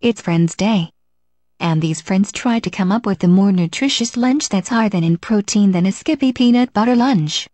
it's Friends Day. And these friends tried to come up with a more nutritious lunch that's higher than in protein than a Skippy peanut butter lunch.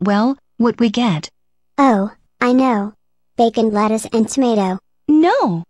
Well, what we get? Oh, I know. Bacon, lettuce, and tomato. No!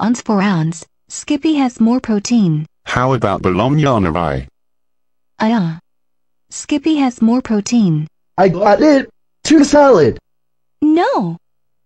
Ounce for ounce, Skippy has more protein. How about bologna on a rye? Uh. Skippy has more protein. I got it! Tuna salad! No!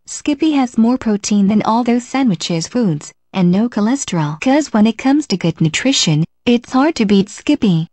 Skippy has more protein than all those sandwiches foods, and no cholesterol. Cause when it comes to good nutrition, it's hard to beat Skippy.